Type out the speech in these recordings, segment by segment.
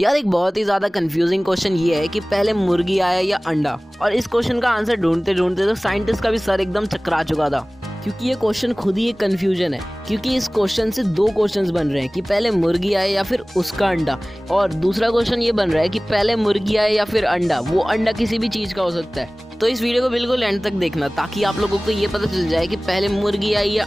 यार एक बहुत ही ज़्यादा कंफ्यूजिंग क्वेश्चन ये है कि पहले मुर्गी आया या अंडा? और इस क्वेश्चन का आंसर ढूंढते ढूंढते तो साइंटिस्ट का भी सर एकदम चकरा चुका था। क्योंकि ये क्वेश्चन खुद ही एक कन्फ्यूज़न है। क्योंकि इस क्वेश्चन से दो क्वेश्चन बन रहे हैं कि पहले मुर्गी आए या फिर उसका अंडा? और दूसरा क्वेश्चन ये बन रहा है कि पहले मुर्गी आए या फिर अंडा? वो अंडा किसी भी चीज़ का हो सकता है। तो इस वीडियो को बिल्कुल एंड तक देखना ताकि आप लोगों को ये पता चल जाए कि पहले मुर्गी आई या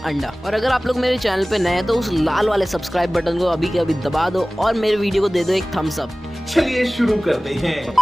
अंडा। और अगर आप लोग मेरे चैनल पे नए हैं तो उस लाल वाले सब्सक्राइब बटन को अभी के अभी दबा दो और मेरे वीडियो को दे दो एक थम्स अप चलिए शुरू करते हैं।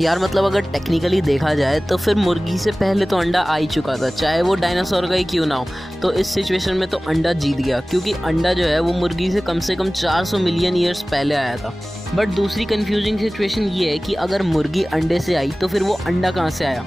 यार मतलब अगर टेक्निकली देखा जाए तो फिर मुर्गी से पहले तो अंडा आ ही चुका था चाहे वो डायनासोर का ही क्यों ना हो। तो इस सिचुएशन में तो अंडा जीत गया क्योंकि अंडा जो है वो मुर्गी से कम से कम 400 मिलियन ईयर्स पहले आया था। बट दूसरी कंफ्यूजिंग सिचुएशन ये है कि अगर मुर्गी अंडे से आई तो फिर वो अंडा कहाँ से आया?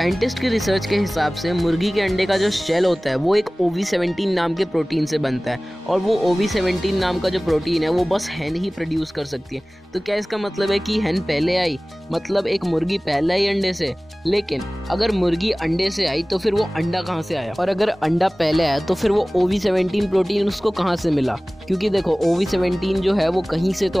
साइंटिस्ट की रिसर्च के हिसाब से मुर्गी के अंडे का जो शेल होता है, वो एक ओ वी सेवनटीन नाम के प्रोटीन से बनता है। और वो ओ वी सेवनटीन नाम का जो प्रोटीन है, वो बस हैन ही प्रोड्यूस कर सकती है। तो क्या इसका मतलब है कि हैन पहले आई? मतलब एक मुर्गी पहले आई अंडे से, लेकिन अगर मुर्गी अंडे से आई तो फिर वो अंडा कहाँ से आया? और अगर अंडा पहले आया तो फिर वो ओ वी सेवनटीन प्रोटीन उसको कहाँ से मिला? क्योंकि देखो ओ वी सेवेंटीन जो है, वो कहीं से तो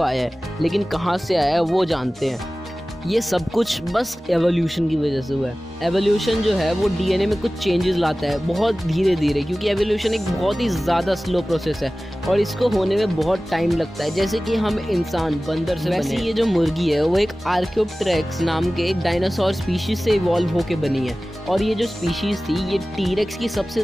आया है, लेकिन कहाँ से आया है, वो जानते हैं। ये सब कुछ बस एवोल्यूशन की वजह से हुआ है। एवोल्यूशन जो है वो डीएनए में कुछ चेंजेस लाता है बहुत धीरे धीरे क्योंकि एवोल्यूशन एक बहुत ही ज़्यादा स्लो प्रोसेस है और इसको होने में बहुत टाइम लगता है। जैसे कि हम इंसान बंदर से वैसे ये जो मुर्गी है वो एक आर्क्योप्ट्रेक्स नाम के एक डायनासोर स्पीशीज से इवॉल्व होके बनी है। और ये जो स्पीशीज थी ये टीरेक्स की सबसे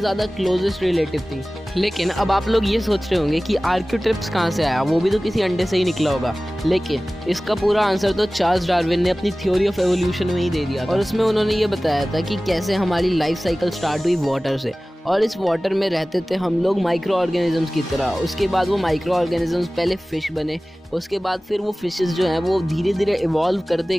ज़्यादा क्लोजेस्ट रिलेटिव थी। लेकिन अब आप लोग ये सोच रहे होंगे कि आर्क्योट्रिप्स कहाँ से आया? वो भी तो किसी अंडे से ही निकला होगा। लेकिन इसका पूरा आंसर तो चार्ल्स डार्विन ने अपनी थ्योरी ऑफ़ एवोल्यूशन में ही दे दिया और उसमें उन्होंने ये बताया था कि कैसे हमारी लाइफ साइकिल स्टार्ट हुई वाटर से। और इस वाटर में रहते थे हम लोग माइक्रो ऑर्गेनिजम्स की तरह। उसके बाद वो माइक्रो ऑर्गेनिजम्स पहले फ़िश बने। उसके बाद फिर वो फिशेस जो हैं, वो धीरे धीरे इवॉल्व करते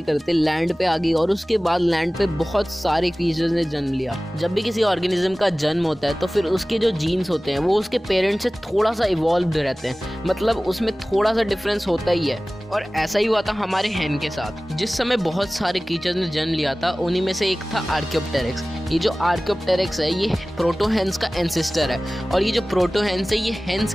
करते लैंड पे आ गई और उसके बाद लैंड पे बहुत सारे क्रीचर्स ने जन्म लिया। जब भी किसी ऑर्गेनिज्म का जन्म होता है तो फिर उसके जो जीन्स होते हैं, वो उसके पेरेंट्स से थोड़ा सा इवॉल्व रहते हैं। मतलब उसमें थोड़ा सा डिफरेंस होता ही है। और ऐसा ही हुआ था हमारे हैन के साथ। जिस समय बहुत सारे कीचर्स ने जन्म लिया था, उन्हीं में से एक था आर्क्योप्टेरिक्स ये जो आर्क्योप्टेरिक्स है, ये प्रोटोहेंस का एंसिस्टर है। और ये जो प्रोटोहेंस है, ये हेंस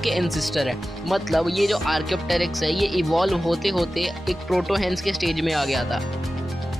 के एंसिस्टर है। मतलब ये जो आर्क्योप्टेरिक्स है, ये इवॉल्व होते होते एक प्रोटोहेंस के स्टेज में आ गया था।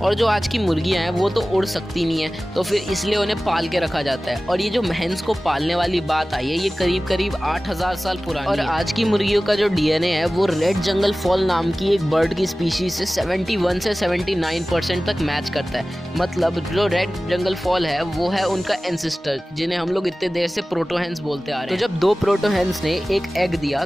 और जो आज की मुर्गियाँ हैं वो तो उड़ सकती नहीं है तो फिर इसलिए उन्हें पाल के रखा जाता है। और ये जो महंस को पालने वाली बात आई है ये करीब करीब आठ हज़ार साल पुरानी और आज की मुर्गियों का जो डीएनए है वो रेड जंगल फॉल नाम की एक बर्ड की स्पीशीज से 71 से 79 परसेंट तक मैच करता है। मतलब जो रेड जंगल फॉल है वो है उनका एंसिस्टर जिन्हें हम लोग इतने देर से प्रोटोहेंस बोलते आ रहे हैं। तो जब दो प्रोटोहेंस ने एक एग दिया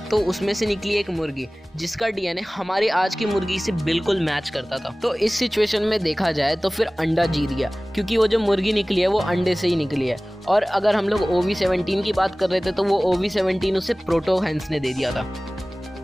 तो उसमें से निकली एक मुर्गी जिसका डीएनए हमारे आज की मुर्गी से बिल्कुल मैच करता था। तो इस सिचुएशन में देखा जाए तो फिर अंडा जीत गया, क्योंकि वो जो मुर्गी निकली है, वो अंडे से ही निकली है। और अगर हम लोग ओ वी सेवनटीन की बात कर रहे थे तो वो ओ वी सेवनटीन उसे प्रोटोहेंस ने दे दिया था।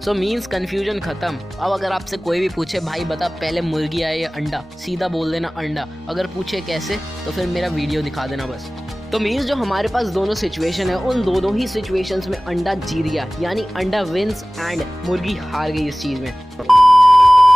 सो मीन्स कन्फ्यूज़न खत्म। अब अगर आपसे कोई भी पूछे, भाई, बता, पहले मुर्गी आए या अंडा? सीधा बोल देना अंडा। अगर पूछे कैसे तो फिर मेरा वीडियो दिखा देना बस। तो मीन्स जो हमारे पास दोनों सिचुएशन है, उन दोनों ही सिचुएशंस में अंडा जीत गया। यानी अंडा विंस एंड मुर्गी हार गई इस चीज़ में।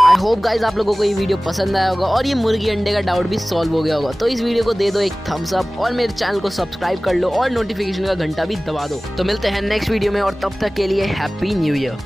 आई होप गाइज़ आप लोगों को ये वीडियो पसंद आया होगा और ये मुर्गी अंडे का डाउट भी सॉल्व हो गया होगा। तो इस वीडियो को दे दो एक थम्स अप और मेरे चैनल को सब्सक्राइब कर लो और नोटिफिकेशन का घंटा भी दबा दो। तो मिलते हैं नेक्स्ट वीडियो में और तब तक के लिए हैप्पी न्यू ईयर